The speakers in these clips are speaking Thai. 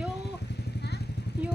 ยูยู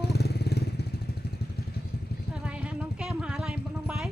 อะไรฮะน้องแก้มหาอะไรน้องไบร์ท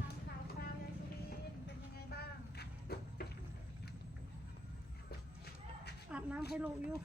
ทำข่าวคราวยายสุรินทร์เป็นยังไงบ้าง อาบน้ำให้ลูกอยู่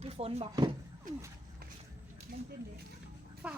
พี่ฝนบอกนั่งจิ้มดิ เฝ้า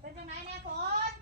เป็นยังไงแน่ฝน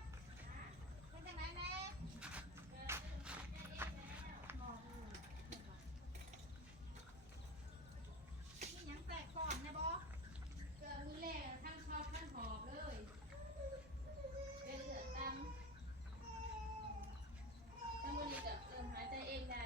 เป็นยังไงแน่นี่ยังแตกก่อนนะบอ เจอมือแรกทั้งชอบทั้งหอบเลย เป็นเลือดตามทั้งมือนี้ก็เริ่มหายใจเองได้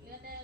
เหลือแต่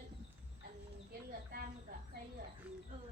อันเกล็ดเลือดตามกับไส้เลือดอีก เออ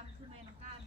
เกล็ดเลือดต่ำขึ้นในน้ำกัน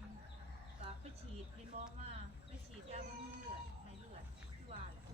ก็ไปฉีดไปมองมาไปฉีดยาบำรุงเลือดในเลือดที่ว่าแหละ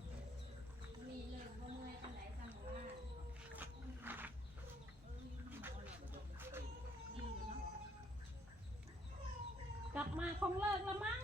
มีเริ่มว่าเมื่อยปันไหนสั่งว่าเอออยู่หมอแหละดีเลยเนาะกลับมาคงเลิกแล้วมั้ง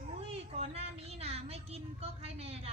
อุ้ยก่อนหน้านี้นะไม่กินก็ใครแน่ไหล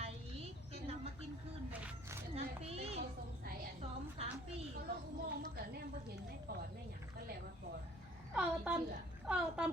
เป็นหลัง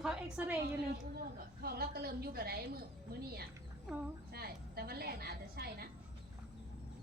เขาเอ็กซเรย์อยู่นี่อุโมงค์ก็ท้องเราก็เริ่มยุบแล้วได้มือมือนี่อะอ๋อใช่ แต่วันแรกน่ะอาจจะใช่นะ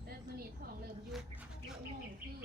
แต่มือนี้ท้องเริ่มยุบเริ่มงงขึ้น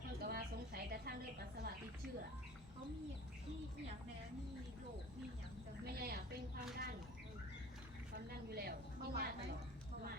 เพิ่นก็ว่าสงสัยแต่ทางเดินปัสสาวะติดเชื้อเขามีมีอหย่างแน่มีโรคมีอย่างไม่ไม่ใช่อะเป็นความดันความดันอยู่แล้วเบาหวานไหมไม่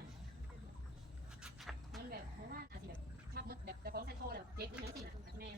มันแบบเพราะว่าอาจจะแบบชักมึกแบบแต่ของไซโคแบบเจ็บนิดนึงสินะแม่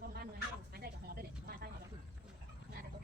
ความดันเนื้อแห้งหายใจกับหอบด้วยเนี่ยมาใต้หอบแล้วคือ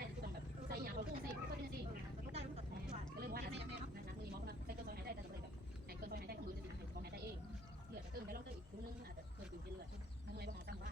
อาจจะตกใจที่ต้องแบบใส่ยาตัวพุ่งสิพุ่งสิก็ได้รู้สึกว่าก็เริ่มว่าอาจจะนะนะมือมองนะใส่เครื่องช่วยหายใจแต่เลยแบบหายเครื่องช่วยหายใจของมือจะดหาของหายใจเองเลือจะตึงไปแล้วก็อีกนึงอาจจะเคยตื่นเป็นเลือดทำไมบางครั้งบ้า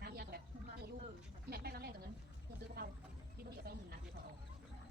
ทางยาแบบมาอยู่แม่แม่บางแรกกับเงินคุณซื้อกระเป๋าที่บริษัทต้องหมื่นนักเลยพอออก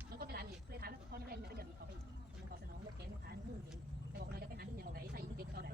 มันก็เป็นร้านนี้เคยถามเขาแรกเนี่ยก็อย่ามีเขาไปมันขอสนองรถเก๋งลูกค้าหมื่นเองแต่บอกเราจะไปหาที่เนี่ยเราไหนใส่ยิ่งเด็กเขาไหน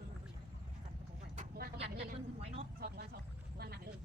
เพราะว่าเขาอยากเป็เป็นเงินนหวยเนาะชอบว่าชอบวันหนักเลย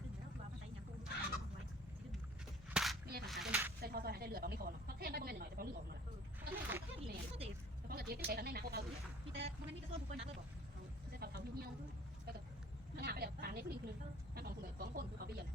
ขึ้นแล้วว่ามันใส่ยาปูนหวย ไม่ใช่ขาด ใส่พอซอยหายใจเหลือเราไม่พอเนาะเพราะแค่ไม่เป็นหน่อยแต่เขาลืมออกมาก็ไม่แค่นี้ก็เด็ดเพราะกระเจี๊ยบที่ใช้กันในหนักเขาพี่แต่มันไม่มีกระตุ้นทุกคนนะเลยบอกใช้เขาเขาเหี้ยวไปกับขนาดไปแบบทางในผู้หญิงคนนึงทางของคุณสองคนเขาไปเยือน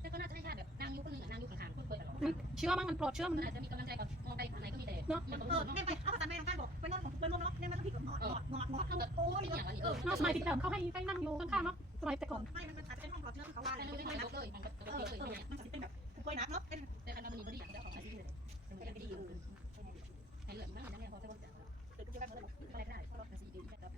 แต่ก็น่าจะให้ชาติแบบนั่งยุคนนึงนั่งยุข้างๆคุยตลอดมันเชื่อมั้งมันปลอดเชื่อมันอาจจะมีกำลังใจก่อนมองไปทางไหนก็มีแต่เนาะมันต้องเอรู้อเนาะเนี่ยไปเอาภาษาแม่น้องกันบอกไปนอนของไปนอนเนาะเนี่ยมันต้องผิดกับหงอดหงอดหงอดหงอดทำแบบโอ้ยอย่างนี้เออเนาะสมัยติดเดิมเขาให้ให้นั่งอยู่ข้างๆเนาะสมัยแต่ก่อนไม่มันอาจจะเป็นห้องปลอดเชื้อที่เขาว่าแต่เลยเร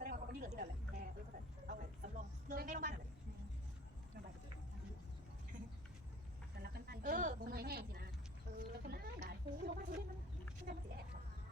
แสดงว่าเขาไม่เกิดที่เดียวแหละแค่เอาไปสำรองเลยในโรงพยาบาลเลยแต่รับกันไปเออบุ้งไม่แห้งสินะเออแล้วคนได้ได้โอ้โหโรงพยาบาลสุรินทร์มันมันจะมาเสีย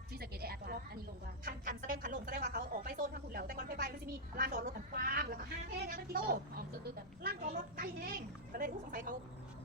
ที่สเก็ตแอดว่าอันนี้ลงว่าคันคันแสดงคันลงแสดงว่าเขาออกไปโซนทางขุนแล้วแต่ก่อนไปไปมันจะมีลานจอดรถกว้างแล้วก็ห้างแห้งนะเป็นกิโลออมซื้อแบบลานจอดรถใกล้แห้งก็เลยรู้สงสัยเขา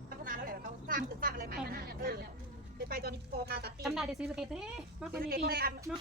พัฒนาแล้วแหละเขาสร้างตึกสร้างอะไรใหม่นะเออ ไปไปตอนนี้โกพาตัดตีจำได้แต่ซีสะเกตเฮ้มันมันมีมีตีอะไรอันรถ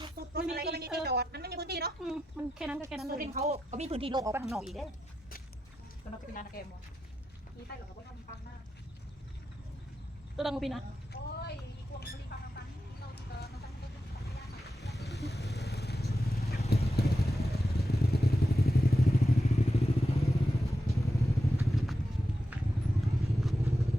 อะไรก็ไม่มีที่จอดมันไม่มีพื้นที่เนาะอืมมันแค่นั้นก็แค่นั้นสุเลริยนทร์เขาเขามีพื้นที่โล่งออกไปข้างนอกอีกเด้แล้วมันก็เป็นงานแกมมีใต้หรอกก็ต้องฟังหน้าตัวดังกูปีนะเ